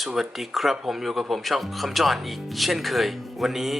สวัสดีครับผมอยู่กับผมช่องคำจรอีกเช่นเคย วันนี้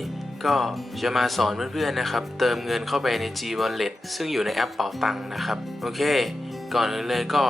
ก็จะมาสอนเพื่อนๆนะครับ เติมเงินเข้าไปใน G Wallet ซึ่งอยู่ในแอปเป๋าตังค์นะครับ โอเค ก่อนอื่นเลยก็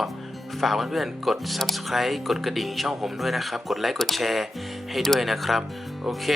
ฝากเพื่อนๆกด Subscribe กดกระดิ่งช่องผมด้วยนะครับ กดไลค์กดแชร์ให้ด้วยนะครับ โอเค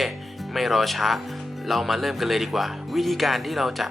ไม่รอช้า เรามาเริ่มกันเลยดีกว่า วิธีการที่เราจะ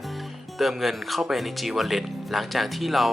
เติมเงินเข้าไปใน G Wallet หลังจากที่เรา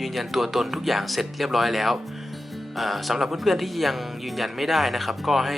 ยืนยันตัวตนทุกอย่างเสร็จเรียบร้อยแล้ว สำหรับเพื่อนๆที่ยังยืนยันไม่ได้นะครับ ก็ให้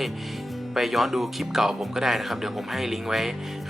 ไปย้อนดูคลิปเก่าผมก็ได้นะครับ เดี๋ยวผมให้ลิงก์ไว้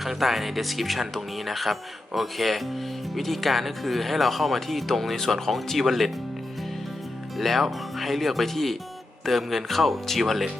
ข้างใต้ใน description ตรงนี้นะครับ โอเค วิธีการก็คือให้เราเข้ามาที่ตรงในส่วนของ G Wallet แล้วให้เลือกไปที่เติมเงินเข้า G Wallet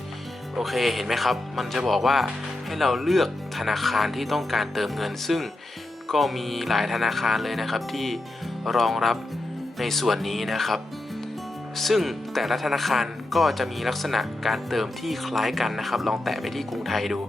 โอเคเห็นไหมครับ มันจะบอกว่าให้เราเลือกธนาคารที่ต้องการเติมเงิน ซึ่งก็มีหลายธนาคารเลยนะครับที่รองรับในส่วนนี้นะครับ ซึ่งแต่ละธนาคารก็จะมีลักษณะการเติมที่คล้ายกันนะครับ ลองแตะไปที่กรุงไทยดู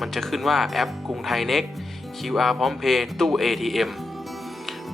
มันจะขึ้นว่าแอปกรุงไทย Next QR พร้อมเพย์ตู้ ATM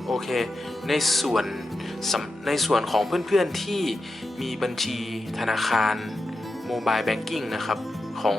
โอเค ในส่วนในส่วนของเพื่อนๆที่มีบัญชีธนาคารโมบายแบงกิ้งนะครับ ของ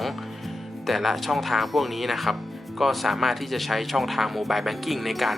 แต่ละช่องทางพวกนี้นะครับ ก็สามารถที่จะใช้ช่องทางโมบายแบงกิ้งในการ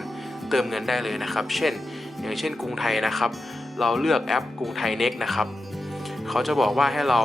เติมเงินได้เลยนะครับ เช่น อย่างเช่นกรุงไทยนะครับ เราเลือกแอปกรุงไทย Next นะครับเขาจะบอกว่าให้เรา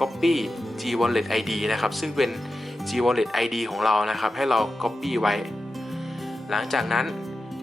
Copy G Wallet ID นะครับ ซึ่งเป็น G Wallet ID ของเรานะครับ ให้เรา Copy ไว้ หลังจากนั้น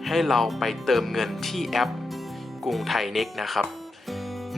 ให้เราไปเติมเงินที่แอปกรุงไทย Next นะครับ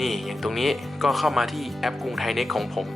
นี่อย่างตรงนี้ก็เข้ามาที่แอปกรุงไทย Next ของผม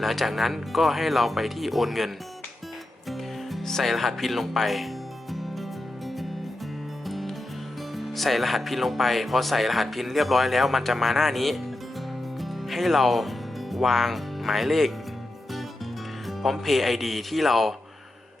หลังจากนั้นก็ให้เราไปที่โอนเงิน ใส่รหัสพินลงไป ใส่รหัสพินลงไป พอใส่รหัสพินเรียบร้อยแล้ว มันจะมาหน้านี้ ให้เราวางหมายเลขพร้อม Pay ID ที่เรา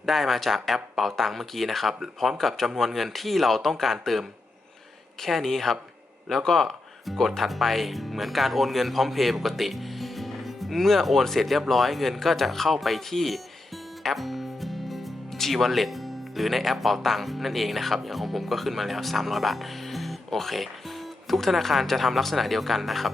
ได้มาจากแอปเป๋าตังค์เมื่อกี้นะครับ พร้อมกับจำนวนเงินที่เราต้องการเติม แค่นี้ครับ แล้วก็กดถัดไปเหมือนการโอนเงินพร้อมเพย์ปกติ เมื่อโอนเสร็จเรียบร้อยเงินก็จะเข้าไปที่แอป G Wallet หรือในแอปเป๋าตังค์นั่นเองนะครับ อย่างของผมก็ขึ้นมาแล้ว 300 บาท โอเค ทุกธนาคารจะทำลักษณะเดียวกันนะครับ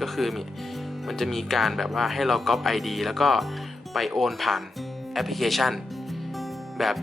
ก็คือมีมันจะมีการแบบว่าให้เราก๊อป ID แล้วก็ไปโอนผ่านแอปพลิเคชัน แบบ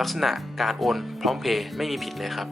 ลักษณะการโอนพร้อมเพย์ไม่มีผิดเลยครับ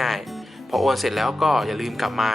ง่ายๆ พอโอนเสร็จแล้วก็อย่าลืมกลับมา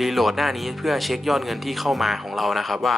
รีโหลดหน้านี้เพื่อเช็คยอดเงินที่เข้ามาของเรานะครับว่า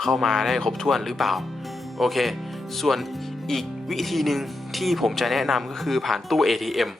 เข้ามาได้ครบถ้วนหรือเปล่า โอเค ส่วน อีกวิธีหนึ่งที่ผมจะแนะนำก็คือผ่านตู้ ATM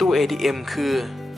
ตู้ ATM คือ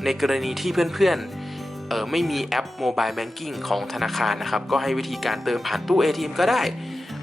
ในกรณีที่เพื่อนๆเออไม่มีแอป Mobile Banking ของธนาคารนะครับ ก็ให้วิธีการเติมผ่านตู้ ATM ก็ได้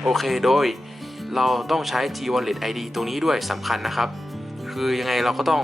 โอเคโดยเราต้องใช้ G Wallet ID ตัวนี้ด้วยสำคัญนะครับ คือยังไงเราก็ต้อง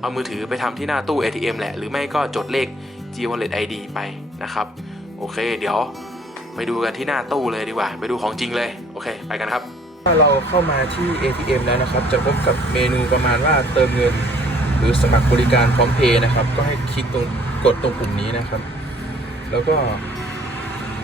เอามือถือไปทำที่หน้าตู้ ATM แหละ หรือไม่ก็จดเลข G Wallet ID ไปนะครับ โอเค เดี๋ยวไปดูกันที่หน้าตู้เลยดีกว่า ไปดูของจริงเลย เค ไปกันครับ ถ้าเราเข้ามาที่ ATM แล้วนะครับ จะพบกับเมนูประมาณว่าเติมเงิน หรือสมัครบริการพร้อมเพย์นะครับ ก็ให้คลิกตรงกดตรงปุ่มนี้นะครับ แล้วก็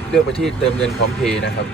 เลือกไปที่เติมเงินพร้อมเพย์นะครับ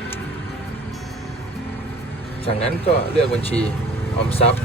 จากนั้นก็เลือกบัญชีออมทรัพย์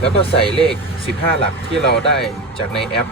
แล้วก็ใส่เลข 15 หลักที่เราได้จากในแอป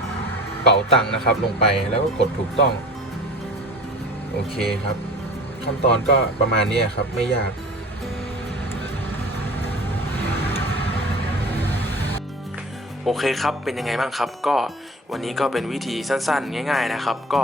เป๋าตังค์นะครับ ลงไปแล้วก็กดถูกต้อง โอเคครับ ขั้นตอนก็ประมาณนี้ครับ ไม่ยาก โอเคครับเป็นยังไงบ้างครับ ก็วันนี้ก็เป็นวิธีสั้นๆ ง่ายๆนะครับ ก็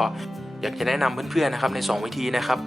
อยากจะแนะนำเพื่อนๆนะครับใน 2 วิธีนะครับ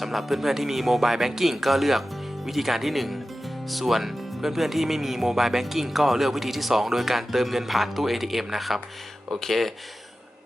สำหรับเพื่อนๆที่มีโมบายแบงกิ้งก็เลือกวิธีการที่ 1 ส่วนเพื่อนๆที่ไม่มีโมบายแบงกิ้งก็เลือกวิธีที่ 2 โดยการเติมเงินผ่านตู้ ATM นะครับ โอเค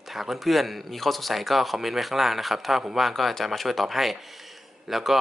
ถ้าเพื่อนๆมีข้อสงสัยก็คอมเมนต์ไว้ข้างล่างนะครับ ถ้าผมว่างก็จะมาช่วยตอบให้ แล้วก็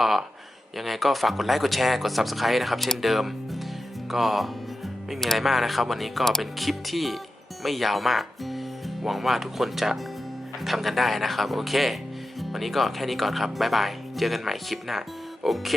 ยังไงก็ฝากกดไลค์กดแชร์กด Subscribe นะครับ เช่นเดิม ก็ไม่มีอะไรมากนะครับ วันนี้ก็เป็นคลิปที่ไม่ยาวมาก หวังว่าทุกคนจะทำกันได้นะครับ โอเค วันนี้ก็แค่นี้ก่อนครับบ๊ายบาย เจอกันใหม่คลิปหน้า โอเค